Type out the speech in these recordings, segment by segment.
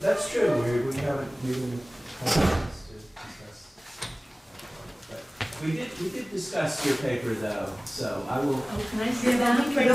That's true, we, we haven't, we didn't a chance to discuss. But We did, we did discuss your paper though, so I will. Oh, can I see that? Okay,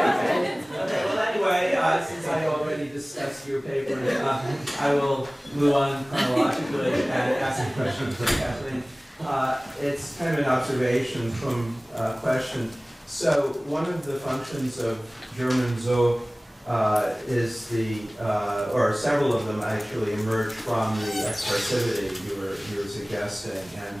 well, anyway, uh, since I already discussed your paper, uh, I will move on chronologically and ask a question for Kathleen. Uh, it's kind of an observation from a question. So one of the functions of German so uh, is the, uh, or several of them actually emerge from the expressivity you were, you were suggesting. And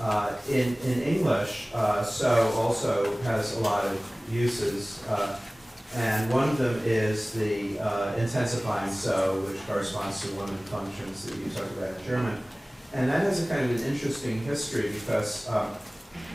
uh, in, in English, uh, so also has a lot of uses. Uh, and one of them is the uh, intensifying so, which corresponds to one of the functions that you talked about in German. And that has a kind of an interesting history because um,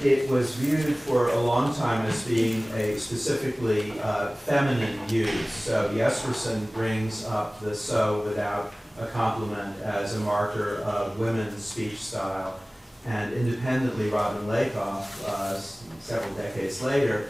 it was viewed for a long time as being a specifically uh, feminine use. So Jespersen brings up the so without a complement as a marker of women's speech style. And independently, Robin Lakoff, uh, several decades later,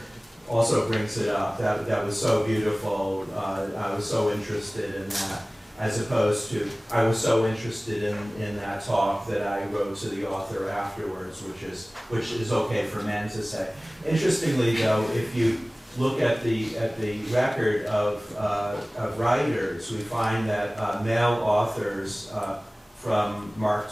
also brings it up. That, that was so beautiful. Uh, I was so interested in that, as opposed to, I was so interested in, in that talk that I wrote to the author afterwards, which is, which is okay for men to say. Interestingly, though, if you look at the, at the record of, uh, of writers, we find that uh, male authors uh, from Mark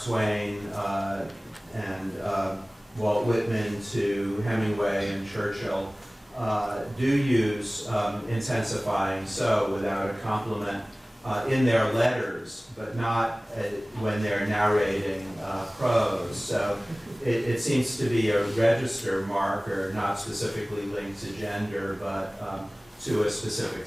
Twain uh, and uh, Walt Whitman to Hemingway and Churchill uh, do use um, intensifying so without a complement uh, in their letters, but not uh, when they're narrating uh, prose. So it, it seems to be a register marker, not specifically linked to gender, but um, to a specific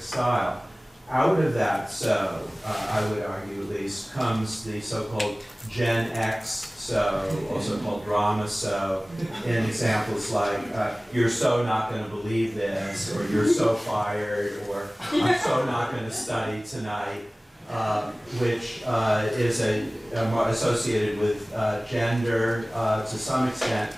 style. Out of that, so uh, I would argue at least, comes the so-called Gen X so, also called drama so, in examples like, uh, you're so not gonna believe this, or you're so fired, or I'm so not gonna study tonight, um, which uh, is a, a associated with uh, gender uh, to some extent,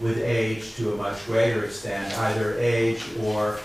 with age to a much greater extent, either age or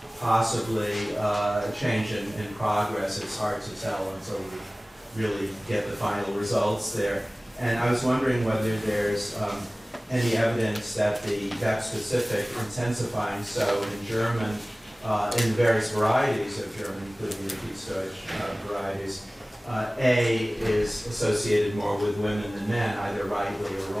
possibly uh, change in, in progress. It's hard to tell until we really get the final results there. And I was wondering whether there's um, any evidence that the that specific intensifying so in German, uh, in various varieties of German, including the Kiezdeutsch uh, varieties, uh, A is associated more with women than men, either rightly or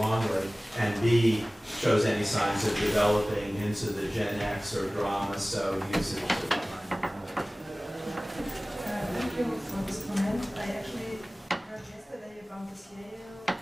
wrongly, and B shows any signs of developing into the Gen X or drama so usage that we find in other. Uh, Thank you for this comment. I actually heard yesterday about Yale.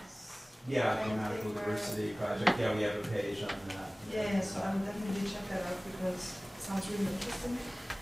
Yeah, the Grammatical Diversity Project, yeah, we have a page on that. Yeah, yeah, so I will definitely check that out because it sounds really interesting.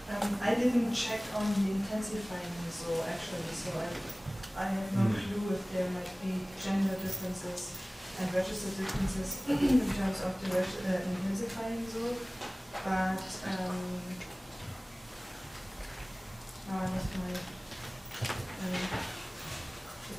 Um, I didn't check on the intensifying so actually, so I, I have no Hmm. clue if there might be gender differences and register differences in terms of the uh, intensifying so, but, um, now I lost my, um,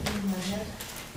in my head.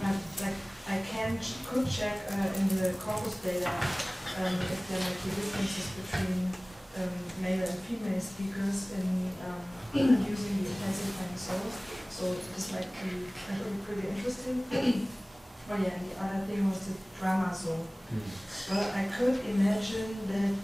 But like, I can, could check uh, in the corpus data um, if there might be differences between um, male and female speakers in um, using the intensifying source. So this might be pretty interesting. oh yeah, the other thing was the drama zone. Hmm. Well, I could imagine that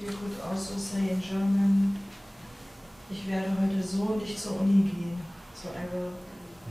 you could also say in German, ich werde heute so nicht zur Uni gehen. So I will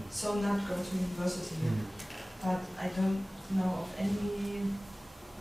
so not go to university. Hmm. But I don't know of any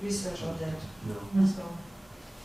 research on that. No. So.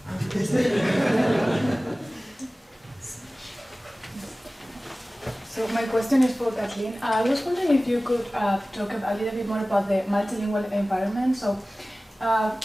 So my question is for Kathleen. I was wondering if you could uh, talk a little bit more about the multilingual environment. So, uh,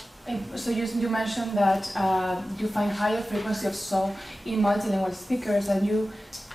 so you, you mentioned that uh, you find higher frequency of so in multilingual speakers, and you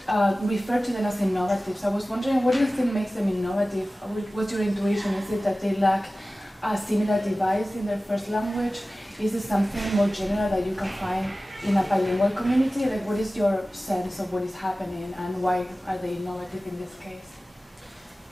uh, refer to them as innovative. So I was wondering, what do you think makes them innovative? What's your intuition? Is it that they lack a similar device in their first language? Is it something more general that you can find in a bilingual community? Like, what is your sense of what is happening and why are they innovative in this case?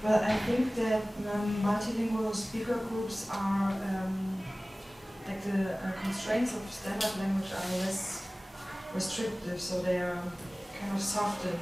Well, I think that um, multilingual speaker groups are, um, like the uh, constraints of standard language are less restrictive, so they are kind of softened.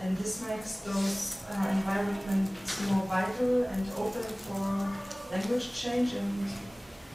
And this makes those uh, environments more vital and open for language change, and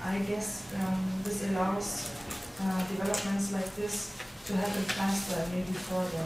I guess um, this allows uh, developments like this to happen faster maybe further.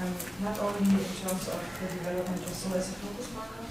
Um, not only in terms of the development of SOA as a focus marker,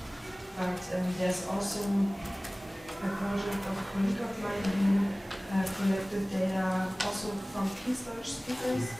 but um, there's also a project of colleague of mine who uh, collected data also from Keystone speakers,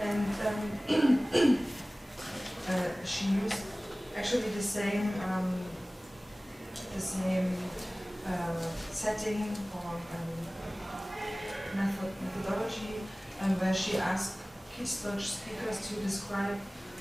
and um, uh, she used actually the same um, the same uh, setting or um, method methodology, um, where she asked Keystone speakers to describe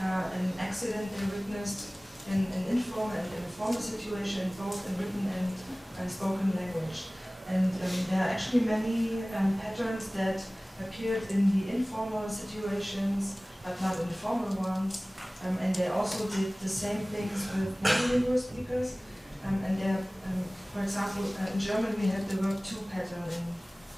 uh, an accident they witnessed in an informal and in a formal situation, both in written and, and spoken language. And um, there are actually many um, patterns that appeared in the informal situations, but not in the formal ones. Um, and they also did the same things with monolingual speakers. Um, and there, um, for example, uh, in German we have the verb to pattern in,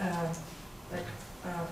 uh, like, uh,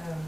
um,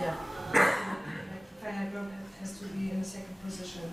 yeah, like the finite verb has to be in the second position.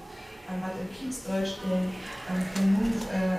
Um, but in Kiezdeutsch, they um, can move uh,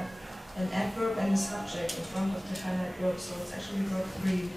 an adverb and a subject in front of the finite verb, so it's actually verb three.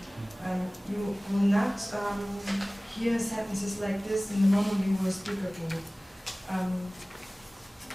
Um, you will not um, hear sentences like this in the monolingual speaker group. Um,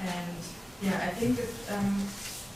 and yeah, I think that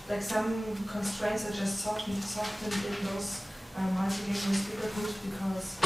like some constraints are just softened, softened in those um, multilingual speaker groups because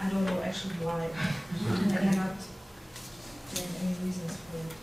I don't know actually why. I cannot name any reasons for it.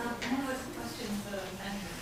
Um, I have a question for Andrew.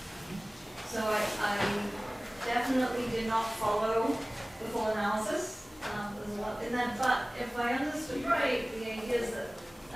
So I, I definitely did not follow the full analysis, um, there's a lot in that, but if I understood right, the idea is that,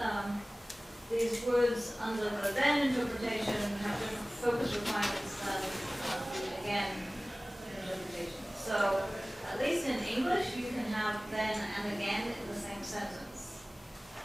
um, these words under the then interpretation have different focus requirements than, uh, the again interpretation. So, at least in English, you can have then and again in the same sentence.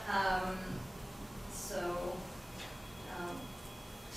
Um, so, um,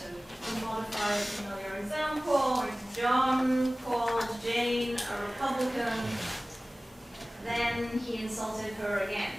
to modify a familiar example, John called Jane a Republican, then he insulted her again.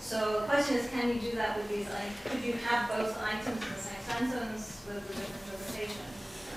So the question is, can you do that with these, like, could you have both items in the same sentence with a different interpretation?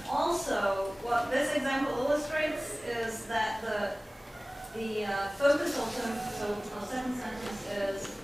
Also, what this example illustrates is that the, the uh, focus alternative, so our second sentence is,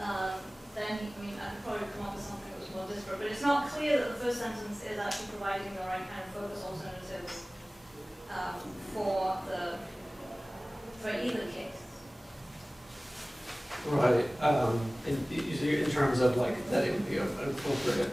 um, then, I mean, I could probably come up with something that was more disparate, but it's not clear that the first sentence is actually providing the right kind of focus alternatives um, for the, for either case. Right, um, in, in in terms of like, that it would be appropriate,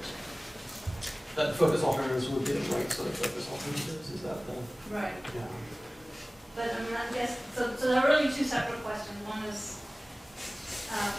that focus alternatives would be the right sort of focus alternatives, is that the, Right. yeah. But I mean, I guess, so, so there are really two separate questions. One is, um,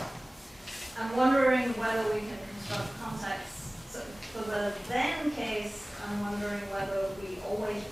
I'm wondering whether we can construct context. So for the then case, I'm wondering whether we always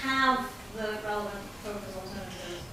have the relevant focus alternatives.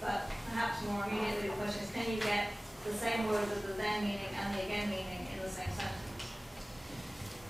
But perhaps more immediately, the question is, can you get the same word with the then meaning and the again meaning in the same sentence?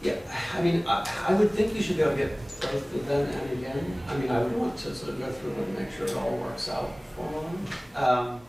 Yeah, I mean, I, I would think you should be able to get both the then and again. I mean, I would want to sort of go through and make sure it all works out formally. Um,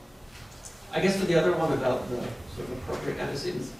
I guess for the other one about the sort of appropriate antecedents,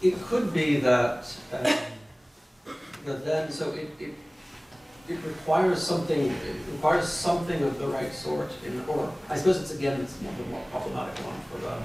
it could be that, um, the then, so it, it, it requires something, it requires something of the right sort in, or I suppose it's again, it's more the more problematic one for the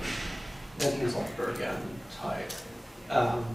her again type. Um,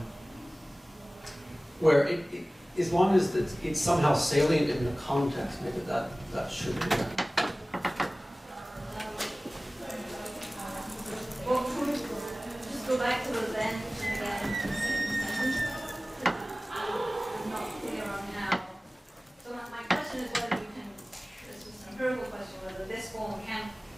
where it, it, as long as it's, it's somehow salient in the context, maybe that, that should be there.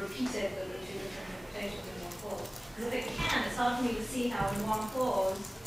Repeated with the two different interpretations in one clause. If it can, it's hard for me to see how in one clause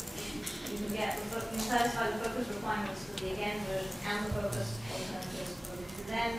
you can get, the fo- you can satisfy the focus requirements for the again version and the focus alternatives for the then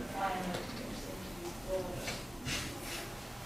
requirement, which seems to be broader.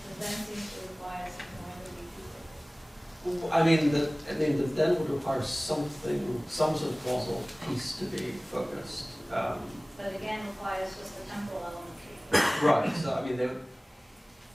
The then seems to require repeated. I mean, the, I mean, the then would require something, some sort of causal piece to be focused. Um, But again, requires just the temporal element. right, so I mean, they would,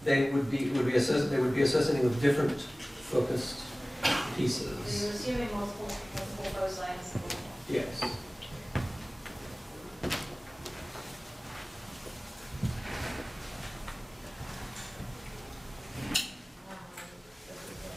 they would be, would be associated, they would be associating with different focused pieces. you're assuming multiple, multiple cosines. Yes.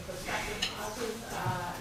perspective classes, uh,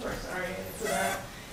for, sorry, it's,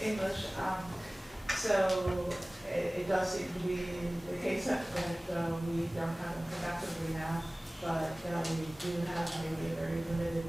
English, um, so it, it does seem to be the case that, that, uh, we don't have a productively now, but, uh, we do have maybe a very limited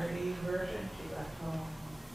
negative polarity version, she left home,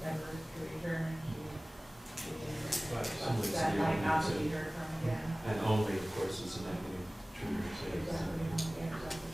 never to return, she, she, Right, someone's that here might not when you be say- heard from again. And only, of course, it's a negative trigger. so it's- Exactly, yeah, exactly.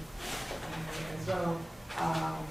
And As well, um,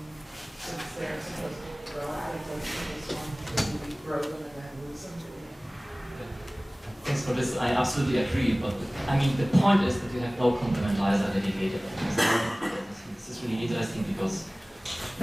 since they're supposed to grow out of this, this one, we grow them and then lose them. Thanks for this. I absolutely agree. But I mean, the point is that you have no complementarizer dedicated. This is really interesting because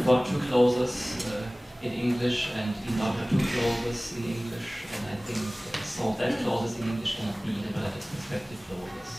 got two clauses uh, in English and in Dr. two clauses in English, and I think uh, so that clauses in English cannot be relative perspective clauses.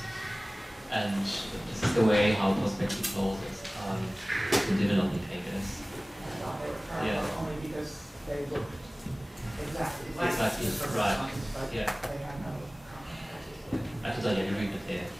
And this is the way how perspective clauses are developed, I guess. I thought they were Yeah. only because they looked exactly. Exactly, right. Yeah. I totally agree that they're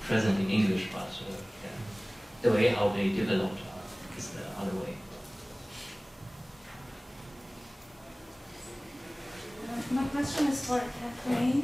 present in English, but uh, yeah, the way how they developed is the other way. Uh, My question is for Kathleen.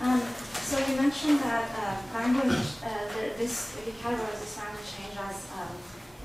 Um, so you mentioned that uh, language, uh, the, this, you categorize this change as um,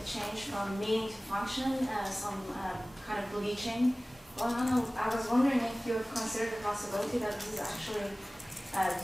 a change from meaning to function, uh, some uh, kind of bleaching. Well, I, I was wondering if you have considered the possibility that this is actually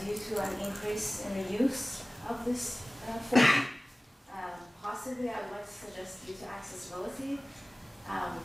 due to an increase in the use of this form. Uh, possibly, I would like to suggest due to accessibility. Um,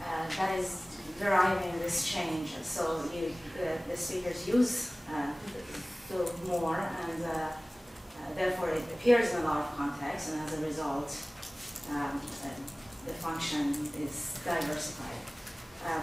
uh, that is deriving this change. So you, the, the speakers use uh, the more, and uh, uh, therefore it appears in a lot of contexts, and as a result, um, uh, the function is diversified. Um,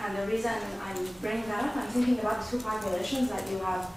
and the reason I'm bringing that up, I'm thinking about the two populations that you have uh,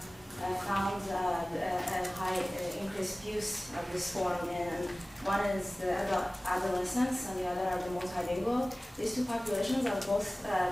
found uh, a, a high uh, increased use of this form in. One is the adolescents, and the other are the multilingual. These two populations are both uh,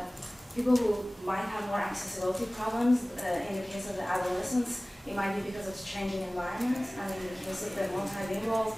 people who might have more accessibility problems. Uh, in the case of the adolescents, it might be because of changing environment, and in the case of the multilingual,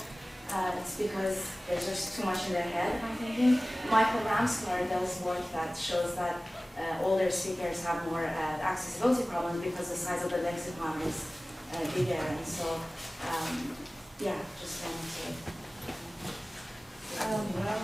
uh, it's because there's just too much in their head, I'm thinking. Michael Ramscar does work that shows that uh, older speakers have more uh, accessibility problems because the size of the lexicon is uh, bigger, and so, um, yeah, just wanted to. Um, well,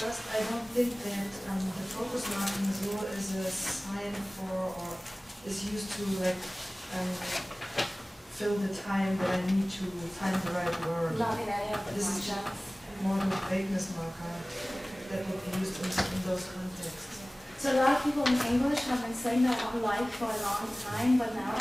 first, I don't think that um, the focus marking so is a sign for or is used to like um, fill the time that I need to find the right word. Not in any of the This is functions. more of a vagueness marker that would be used in, in those contexts. So a lot of people in English have been saying that on like for a long time, but now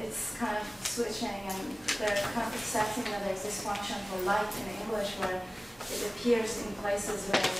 it's kind of switching and they're kind of accepting that there's this function for like in English where it appears in places where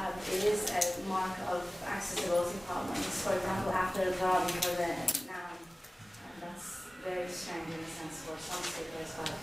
um, it is a mark of accessibility problems. For example, after the before the noun. And that's very strange in a sense for some speakers, but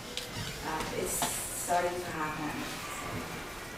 uh, it's starting to happen. So.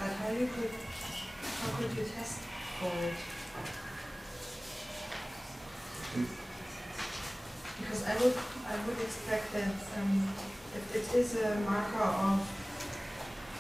But how you could, how could you test for it? Because I would, I would expect that um, if it is a marker of,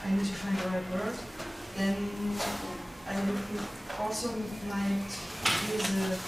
I need to find the right word, then I would also might use a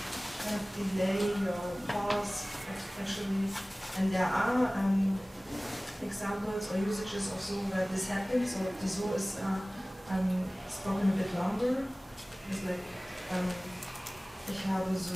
kind of delay or pause, especially, and there are um, examples or usages of where this happens, so the so is uh, um, spoken a bit longer. It's like, um, ich habe so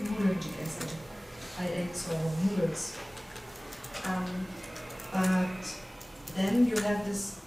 Nudeln. I ate so noodles. Um, but then you have this,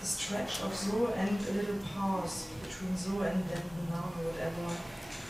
stretch of so and a little pause between so and then the noun or whatever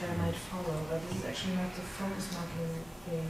that might follow. But this is actually not the focus marking thing.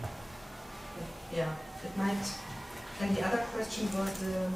But yeah, it might. And the other question was the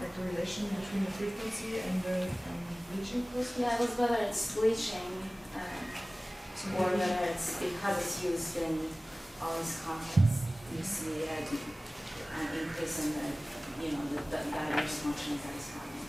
like the relation between the frequency and the um, bleaching process. Yeah, it was whether it's bleaching um, Maybe- whether it's because it's used in all these contexts. You see uh, an increase in the you know, the, the diverse functions that is happening.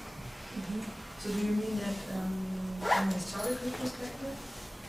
Mhm. So do you mean that um, from a historical perspective?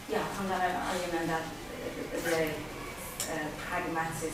Yeah, from that argument that uh, the uh, pragmatic,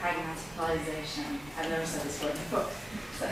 pragmaticalization, I've never said this word before, so,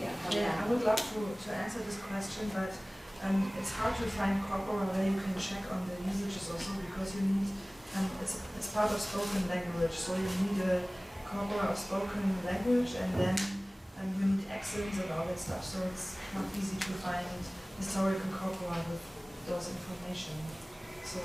yeah. Yeah. I would love to, to answer this question, but um, it's hard to find corpora where you can check on the usages also because you need, um, it's, it's part of spoken language, so you need a corpora of spoken language and then um, you need accents and all that stuff, so it's not easy to find historical corpora with those information. So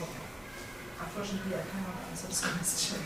unfortunately, I cannot answer this question.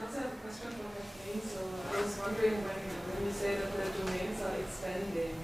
I also have a question Kathleen. So I was wondering when, when you say that the domains are expanding,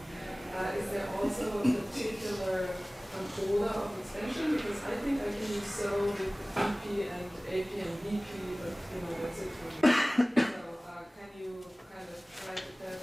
uh, is there also a particular order of expansion? Because I think I can use so with DP and AP and VP, but you know, that's it for me. So uh, can you kind of try to that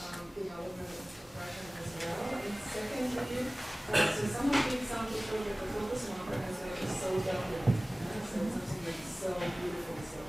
um, development and progression as well? And secondly, uh, so some of the examples that the focus marker has like so doubling. Yeah? So something that's so beautiful, so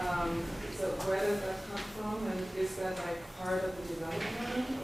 um, so where does that come from, and is that like part of the development, do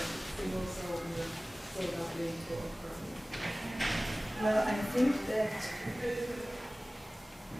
single cell and the co-occur? Well, I think that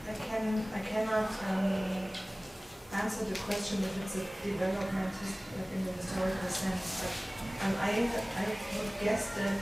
I can I cannot um, answer the question if it's a development in the historical sense, but um, I I would guess that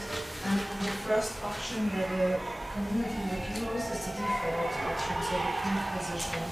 um, the first option that the community would use is the default option, so the key position.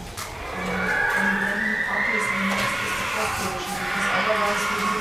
Um, and then obviously next is the first position because otherwise we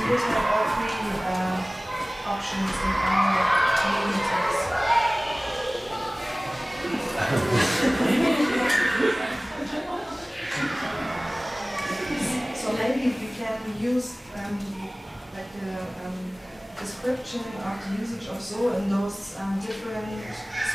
would have all three uh, options in our communities. So maybe we can use um, like the um, description of the usage of so in those um, different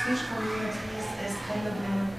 speech communities as kind of a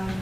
um,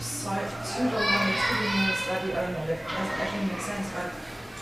pseudo-longitudinal study. I don't know, that doesn't actually make sense, but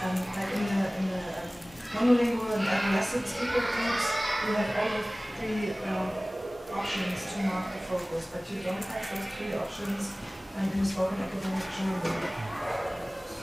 um, like in the, in the um, monolingual and adolescent speaker groups, we have all of three uh, options to mark the focus, but you don't have those three options um, in spoken academic German.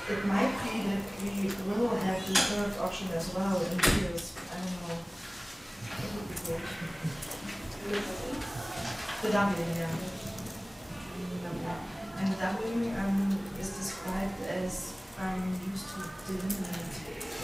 It might be that we will have the third option as well in years, I don't know. That would be good. The doubling, yeah. The. And the doubling um, is described as um, used to delineate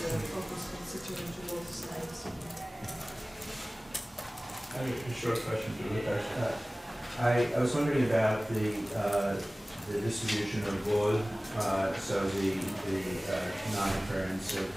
the focus constituent towards slides. I have a short question for Łukasz. Uh, I, I was wondering about the, uh, the distribution of wood, uh, so the, the uh, nine turns of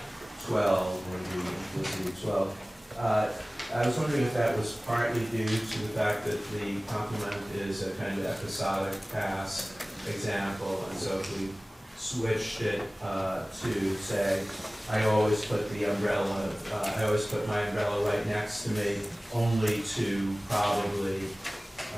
twelve, or the implicit twelve. Uh, I was wondering if that was partly due to the fact that the complement is a kind of episodic pass example, and so if we switched it uh, to say, I always put the umbrella, uh, I always put my umbrella right next to me, only to probably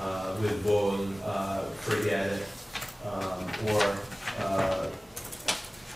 uh, with wohl, uh, forget it, um, or, uh,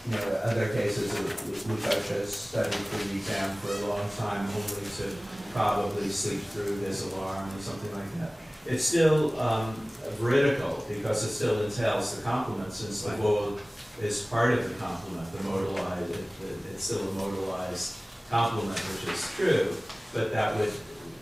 you know, other cases of Łukasz has studied for the exam for a long time, only to probably sleep through this alarm or something like that. It's still um, veridical because it still entails the complement since the wohl is part of the complement, the modalized, it, it- it's still a modalized complement, which is true, but that would,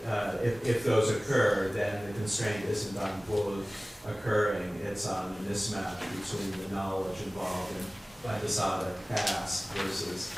uh, if, if those occur, then the constraint isn't on wohl occurring, it's on the mismatch between the knowledge involved in episodic past versus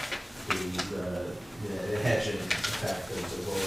the, the, the hedging effect of the wohl.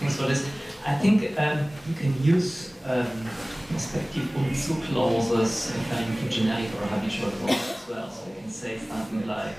Thanks for this. I think um, you can use um, perspective Umzug clauses referring to generic or habitual clauses as well. So you can say something like,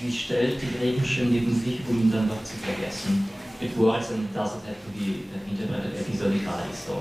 sie stellt den Regenschirm neben sich, um ihn dann doch zu vergessen. It works and it doesn't have to be interpreted episodically, so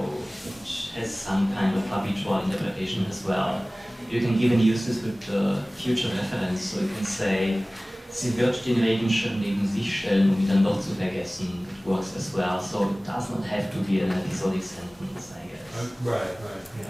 it has some kind of habitual interpretation as well. You can even use this with the future reference, so you can say, Sie wird den Regenschirm neben sich stellen, um ihn dann doch zu vergessen. It works as well, so it does not have to be an episodic sentence. Uh, Right, right, yeah.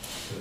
So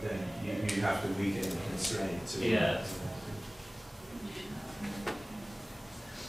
then you, you have to weaken the constraint to. Yeah.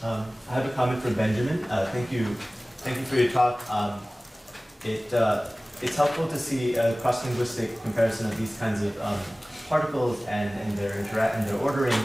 Um, I have a comment from Benjamin. Uh, thank you, thank you for your talk. Um, it uh, it's helpful to see a cross-linguistic comparison of these kinds of um, particles and, and their interact and their ordering,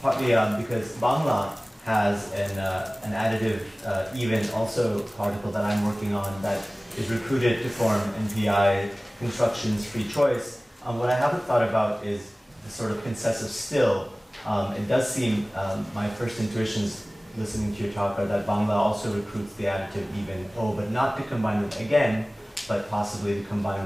partly um, because Bangla has an, uh, an additive uh, even also particle that I'm working on that is recruited to form NPI constructions free choice. Um, what I haven't thought about is the sort of concessive still. Um, it does seem, um, my first intuitions listening to your talk are that Bangla also recruits the additive even O, but not to combine with again, but possibly to combine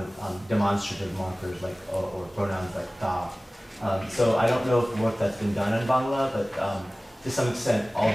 with um, demonstrative markers like O or pronouns like ta. Um, so I don't know if work that's been done in Bangla, but um, to some extent, all,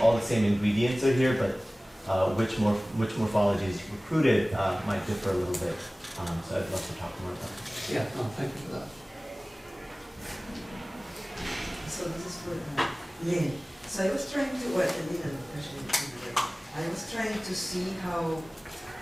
all the same ingredients are here, but uh, which, morph which morphology is recruited uh, might differ a little bit. Um, so I'd love to talk more about that. Yeah, no, thank you for that. So this is for uh, Lyn. So I was trying to, well, Lyn actually, I was trying to see how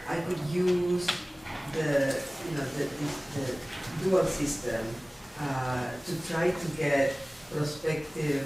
I could use the, you know, the, the, the dual system uh, to try to get prospective,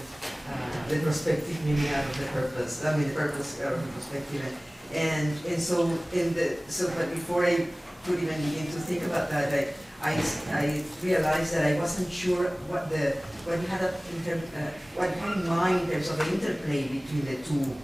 uh, the prospective meaning out of the purpose, I mean, the purpose out of the perspective. And, and so, in the, so, but before I could even begin to think about that, I, I, I realized that I wasn't sure what the, what you had in term, uh, what you had in mind in terms of the interplay between the two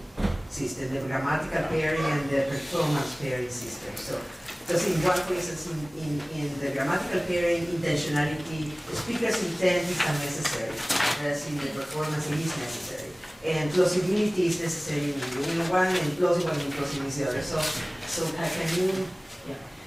systems, the grammatical pairing and the performance pairing system. So, because in one, for instance, in, in, in the grammatical pairing, intentionality, the speaker's intent is unnecessary, whereas in the performance it is necessary. And plausibility is necessary in one, and plausible and implausible is the other. So, so uh, can you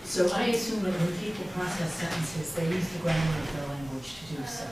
So I assume that when people process sentences, they use the grammar of their language to do so.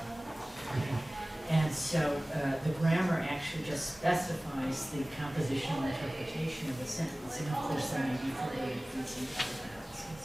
And so uh, the grammar actually just specifies the compositional interpretation of a sentence, and of course there may be and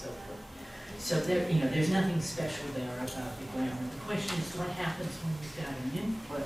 so forth. So there, you know, there's nothing special there about the grammar. The question is what happens when you've got an input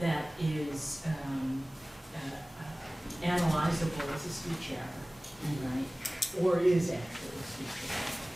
that is um, uh, uh, analyzable as a speech error, right? Or is actually a speech error.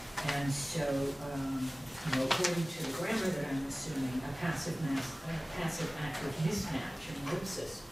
And so, um, you know, according to the grammar that I'm assuming, a passive mass, a passive active mismatch, an ellipsis,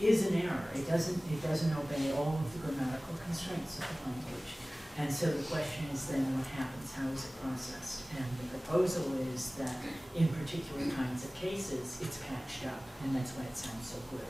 is an error. It doesn't, it doesn't obey all of the grammatical constraints of the language. And so the question is then what happens? How is it processed? And the proposal is that in particular kinds of cases, it's patched up, and that's why it sounds so good.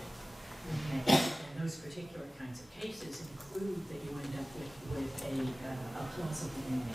Okay, and those particular kinds of cases include that you end up with, with a, uh, a plausible meaning.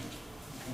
Okay,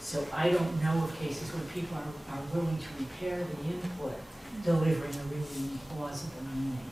So I don't know of cases where people are, are willing to repair the input, delivering a really plausible meaning,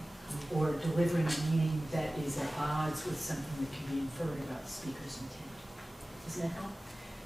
or delivering a meaning that is at odds with something that can be inferred about the speaker's intent. Doesn't that help?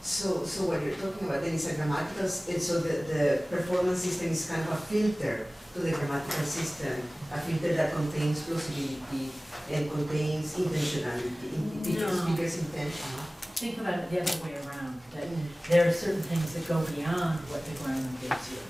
So, so what you're talking about then is a grammatical, and eh, so the, the performance system is kind of a filter to the grammatical system, a filter that contains plausibility and contains intentionality, in the No. speaker's intention. Think about it the other way around, that mm. there are certain things that go beyond what the grammar gives you,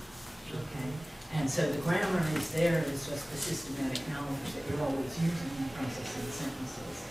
okay? And so the grammar is there it's just the systematic knowledge that you're always using in the process processing sentences,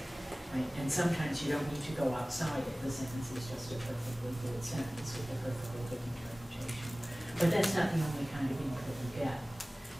right? And sometimes you don't need to go outside it, the sentence is just a perfectly good sentence with a perfectly good interpretation. But that's not the only kind of input you get.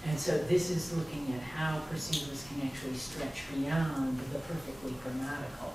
And so this is looking at how perceivers can actually stretch beyond the perfectly grammatical,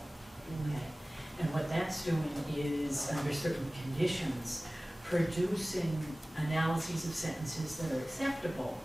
okay? And what that's doing is, under certain conditions, producing analyses of sentences that are acceptable,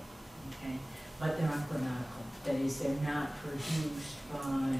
okay? But they're ungrammatical. That is, they're not produced by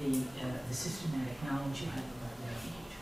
the, uh, the systematic knowledge you have about language.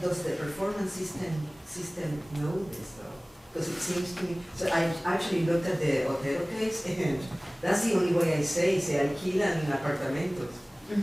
Does the performance system, system know this though? Because it seems to me, so I actually looked at the Otero case and that's the only way I say, se alquilan apartamentos.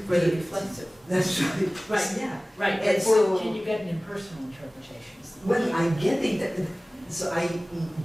Pretty reflexive. That's right. Right. Yeah. Right, And but so- can you get an impersonal interpretation? Well. I get the, inter- so I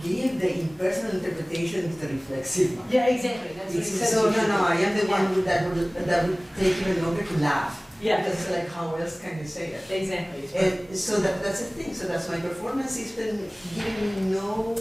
give the impersonal interpretation to the reflexive one. Yeah, exactly, that's what he It's- says. So, you no, should no, do. I am the one who- that would, that would take even longer to laugh. Yeah, Because it's like, how else can you say it? exactly. it's perfect. And so that, that's the thing, so that's my performance system giving me no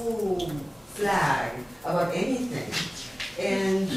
flag about anything.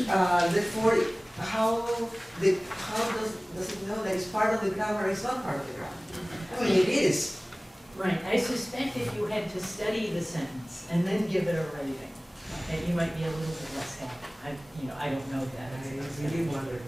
And uh, therefore, how, the, how does, does it know that it's part of the grammar, or it's not part of the grammar? I mean, it is. Right, I suspect if you had to study the sentence and then give it a rating, okay, you might be a little bit less happy. I, you know, I don't know that. I really wonder.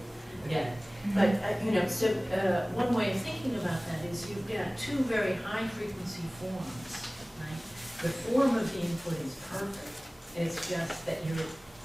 again. Mm-hmm. But, uh, you know, so, uh, one way of thinking about that is you've got two very high frequency forms, right? The form of the input is perfect, it's just that you're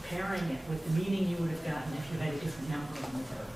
pairing it with the meaning you would have gotten if you had a different number on the verb.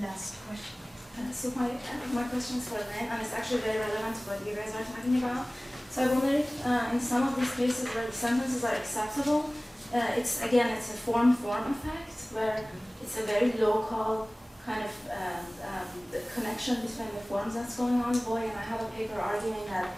Last question. Uh, so my, uh, my question is for Lyn, and it's actually very relevant to what you guys are talking about. So I wonder if, uh, in some of these cases where the sentences are acceptable, uh, it's, again, it's a form-form effect, where it's a very local kind of, um, um, the connection between the forms that's going on. Boy, and I have a paper arguing that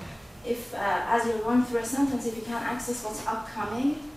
if, uh, as you're going through a sentence, if you can't access what's upcoming,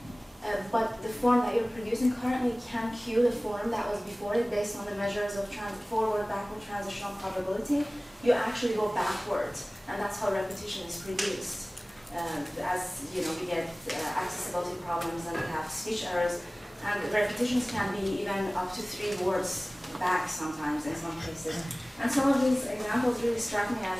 uh, but the form that you're producing currently can cue the form that was before it based on the measures of forward, backward transitional probability. You actually go backwards, and that's how repetition is produced. Uh, as you know, we get uh, accessibility problems and we have speech errors, and repetitions can be even up to three words back sometimes in some cases. And some of these examples really struck me as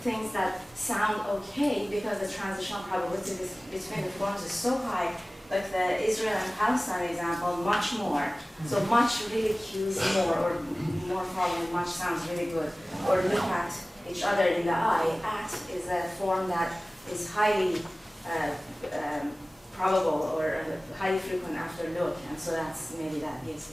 things that sound okay because the transitional probability between the forms is so high like the Israel and Palestine example, much more. So much really cues more, or more following much sounds really good. Or look at each other in the eye. At is a form that is highly uh, um, probable or uh, highly frequent after look, and so that's maybe that gives a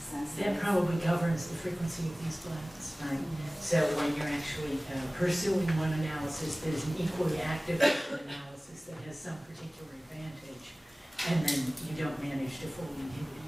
sense. That probably governs the frequency of these blends, right? So when you're actually uh, pursuing one analysis, there's an equally active analysis that has some particular advantage, and then you don't manage to fully inhibit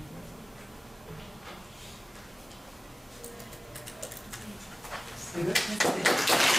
either.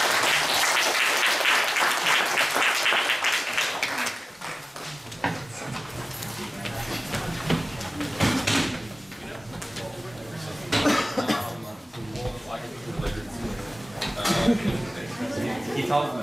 He told me.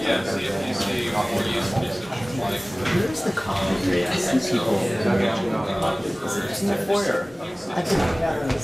Yeah, see if you see more use usage like. Where's the coffee? I see people. It's in the foyer. I think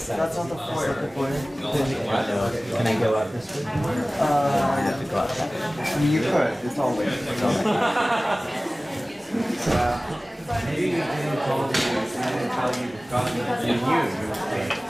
that's on the foyer. The foyer? Can I go out this way? Uh, I have to go out. You could, it's all waiting. Maybe you didn't call me, I didn't tell you, call me, and you,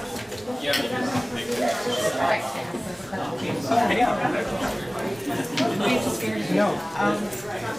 No, um,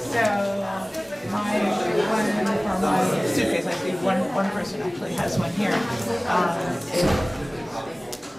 so my one for my suitcase, I see one, one person actually has one here. Um, it-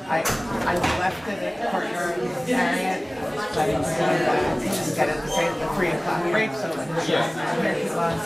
I, I left it at Courtyard Marriott, but it's, uh, just got it to say the three o'clock break, so it's, here it was.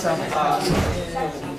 So, um,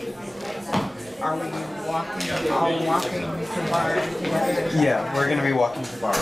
are we walking, all walking to bar together? Yeah, we're gonna be walking to bar,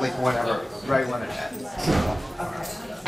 like whenever, right when it ends.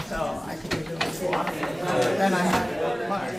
So I could do this walk, then I have to go to bar.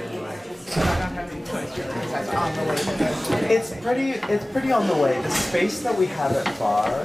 So I don't have any choice because that's on the way to the. It's pretty, it's pretty on the way. The space that we have at bar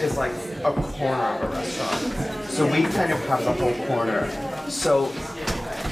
is like a corner of a restaurant. So we kind of have the whole corner. So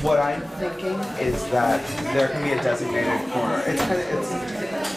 what I'm thinking is that there can be a designated corner. It's kind of, it's,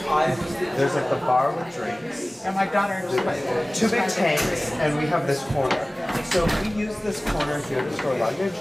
I, there's like the bar with drinks, And my daughter just. two big tanks, and we have this corner. So if we use this corner here to store luggage,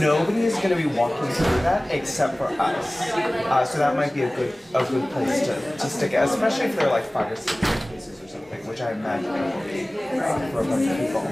nobody is going to be walking through that except for us. Uh, so that might be a good a good place to, to stick it, especially if there are like five or six cases or something, which I imagine will be uh, for a bunch of people.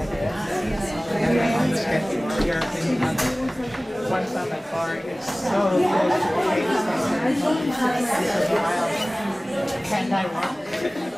Your opinion on the that bar is so good to taste. Can I walk?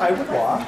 I would walk.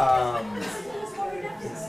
Um,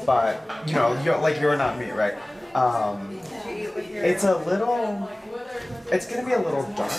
but you know, you're like you're not me, right? Um, it's a little. It's gonna be a little dark.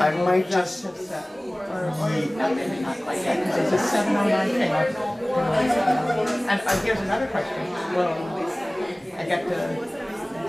I might just. Or, or maybe not quite yet, it's a seven oh nine thing. And uh, here's another question. Well, I get to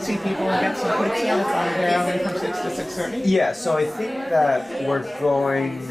see people and get some quick on there only from six to six thirty. Yeah, so I think that we're going.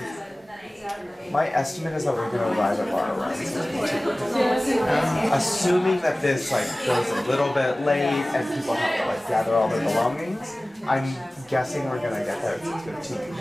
My estimate is that we're gonna arrive at bar around 6:52. Um, assuming that this like goes a little bit late and people have to like gather all their belongings, I'm guessing we're gonna get there at 6:15.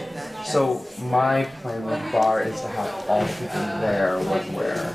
So my plan with bar is to have all the people there when we're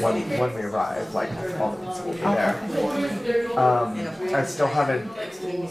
when, when we arrive, like all the pizza will be there. Um, I still haven't,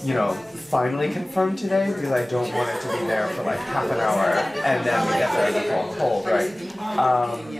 you know, finally confirmed today because I don't want it to be there for like half an hour and then we get there and it's all cold, right? Um,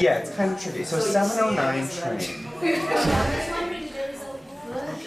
yeah, it's kind of tricky. So 709 train.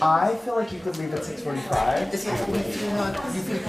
I feel like you could leave at 6:45. You feel